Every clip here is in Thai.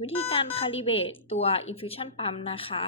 วิธีการคาลิเบตตัว infusion pump นะคะ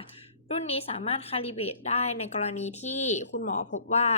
รุ่นนี้สามารถคาลิเบตได้ในกรณีที่คุณหมอพบว่า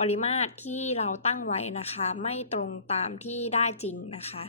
ปริมาตรที่เราตั้งไว้นะคะ ไม่ตรงตามที่ได้จริงนะคะ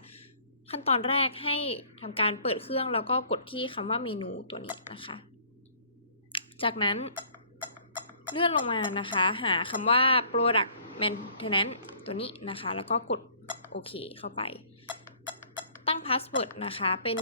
ขั้นตอนแรกให้ทำการเปิดเครื่องแล้วก็กดที่คำว่าเมนูตัวนี้นะคะ จากนั้นเลื่อนลงมานะคะ หาคำว่า product maintenance ตัวนี้นะคะ แล้วก็กดโอเคเข้าไป พาสเวิร์ดนะคะเป็น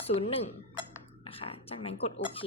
1001 นะคะ จากนั้นกดโอเค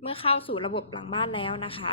เมื่อเข้าสู่ระบบหลังบ้านแล้วนะคะ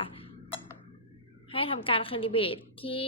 ให้ทำการคาลิเบตที่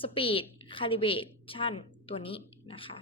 Speed Calibration ตัวนี้นะคะ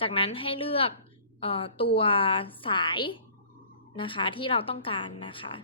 จากนั้นให้เลือกออตัวสายนะคะที่เราต้องการนะคะ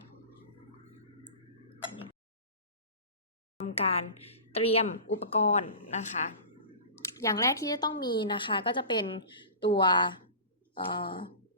ทำการ เตรียมอุปกรณ์นะคะ อย่างแรกที่จะต้องมีนะคะก็จะเป็นตัว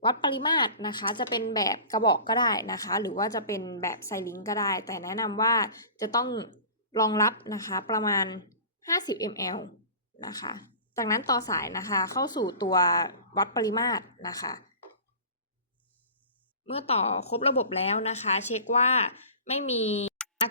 วัดปริมาตรนะคะ จะเป็นแบบกระบอกก็ได้นะคะ หรือว่าจะเป็นแบบไซลิงก็ได้ แต่แนะนำว่าจะต้องรองรับนะคะประมาณ 50 ml นะคะ จากนั้นต่อสายนะคะเข้าสู่ตัววัดปริมาตรนะคะ เมื่อต่อครบระบบแล้วนะคะ เช็คว่าไม่มี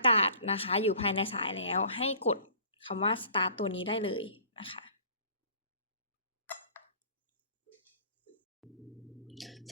ากาศนะคะ อยู่ภายในสายแล้ว ให้กดคำว่า start ตัวนี้ได้เลยนะคะ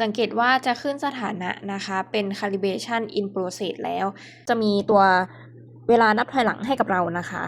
สังเกตว่าจะขึ้นสถานะนะคะ เป็น calibration in process แล้ว จะมีตัวเวลานับถอยหลังให้กับเรานะคะ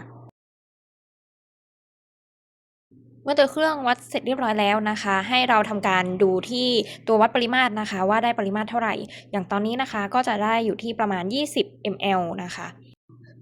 เมื่อตัวเครื่องวัดเสร็จเรียบร้อยแล้วนะคะ ให้เราทำการดูที่ตัววัดปริมาตรนะคะ ว่าได้ปริมาตรเท่าไหร่ อย่างตอนนี้นะคะก็จะได้อยู่ที่ประมาณ 20 ml นะคะ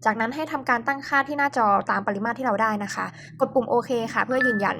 จากนั้นให้ทำการตั้งค่าที่หน้าจอตามปริมาตรที่เราได้นะคะ กดปุ่มโอเคค่ะ เพื่อยืนยัน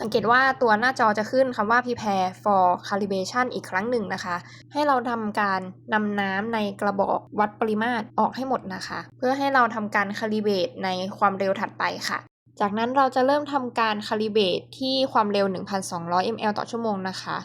สังเกตว่าตัวหน้าจอจะขึ้นคำว่า prepare for calibration อีกครั้งหนึ่งนะคะ ให้เราทำการนำน้ำในกระบอกวัดปริมาตรออกให้หมดนะคะ เพื่อให้เราทำการ calibrate ในความเร็วถัดไปค่ะ จากนั้นเราจะเริ่มทำการ calibrate ที่ความเร็ว 1,200 ml ต่อชั่วโมงนะคะ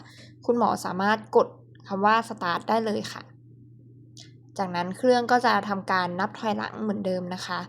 คุณหมอสามารถกดคำว่า start ได้เลยค่ะ จากนั้นเครื่องก็จะทำการนับถอยหลังเหมือนเดิมนะคะ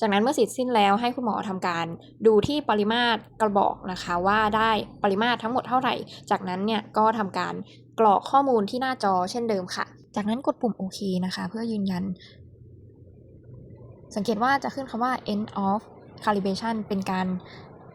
จากนั้นเมื่อเสร็จสิ้นแล้วให้คุณหมอทำการดูที่ปริมาตรกระบอกนะคะว่าได้ปริมาตรทั้งหมดเท่าไหร่ จากนั้นเนี่ยก็ทำการกรอกข้อมูลที่หน้าจอเช่นเดิมค่ะ จากนั้นกดปุ่มโอเคนะคะ เพื่อยืนยัน สังเกตว่าจะขึ้นคำว่า end of calibration เป็นการ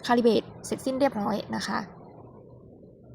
calibrate เสร็จสิ้นเรียบร้อยนะคะ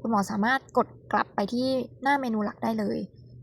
คุณหมอสามารถกดกลับไปที่หน้าเมนูหลักได้เลย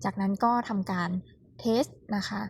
จากนั้นก็ทำการเทสนะคะ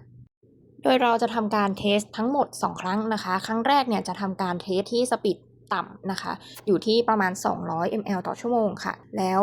โดยเราจะทำการเทสทั้งหมด 2 ครั้งนะคะ ครั้งแรกเนี่ยจะทำการเทสที่สปีดต่ำนะคะ อยู่ที่ประมาณ 200 ml ต่อชั่วโมงค่ะ แล้ว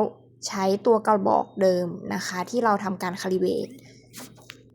ใช้ตัวกระบอกเดิมนะคะ ที่เราทำการคาลิเบต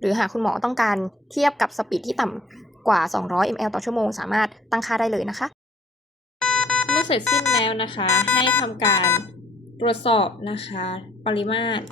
หรือหากคุณหมอต้องการเทียบกับสปีดที่ต่ำ กว่า 200 ml ต่อชั่วโมง สามารถตั้งค่าได้เลยนะคะ เมื่อเสร็จสิ้นแล้วนะคะ ให้ทำการตรวจสอบนะคะ ปริมาตร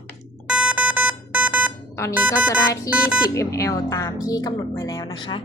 ตอนนี้ก็จะได้ที่ 10 ml ตามที่กำหนดไว้แล้วนะคะ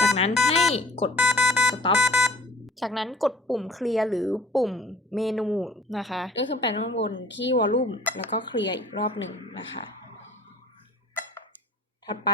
จากนั้นให้กด stop จากนั้นกดปุ่มเคลียร์หรือปุ่มเมนูนะคะเลื่อนขึ้นไปข้างบนที่วอลลุ่มแล้วก็เคลียร์อีกรอบหนึ่งนะคะ ถัดไป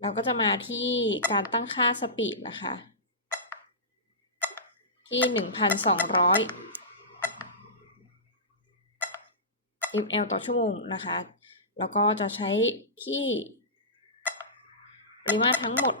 เราก็จะมาที่การตั้งค่าสปีดนะคะ ที่ 1,200 ml ต่อชั่วโมงนะคะ แล้วก็จะใช้ที่ปริมาตรทั้งหมด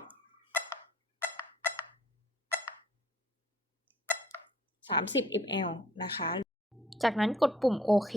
30 ml นะคะ จากนั้นกดปุ่มโอเค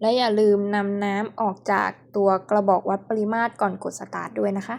และอย่าลืมนำน้ำออกจากตัวกระบอกวัดปริมาตรก่อนกดสตาร์ทด้วยนะคะ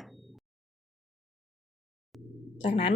จากนั้น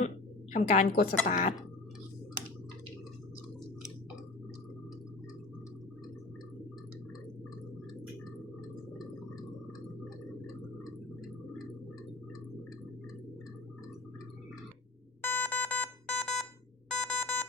ทำการกดสตาร์ท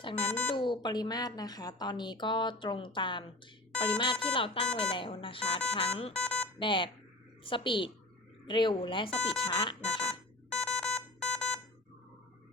จากนั้นดูปริมาตรนะคะ ตอนนี้ก็ตรงตาม ปริมาตรที่เราตั้งไว้แล้วนะคะ ทั้งแบบสปีดเร็วและสปีดช้านะคะ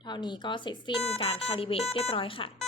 เท่านี้ก็เสร็จสิ้นการคาลิเบตเรียบร้อยค่ะ